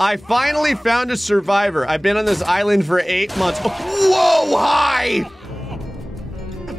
I finally found a survivor. I've been on this island for eight months. Whoa, hi!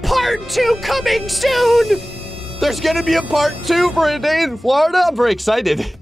Part two coming soon! There's gonna be a part two for a day in Florida. I'm very excited.